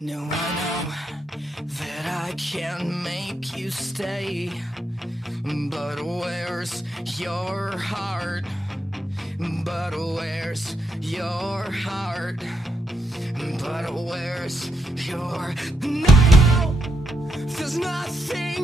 No, I know that I can't make you stay But where's your heart? But where's your heart? But where's your... No! There's nothing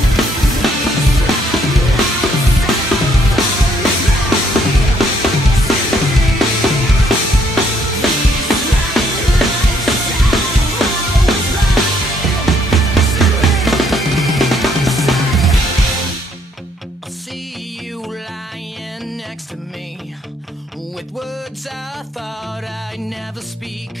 speak,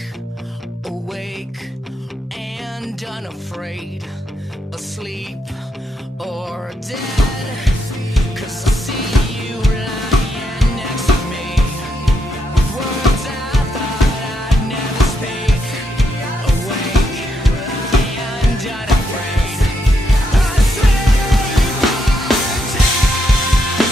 awake and unafraid, asleep or dead. Cause I see.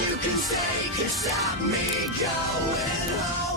you can say can stop me going home.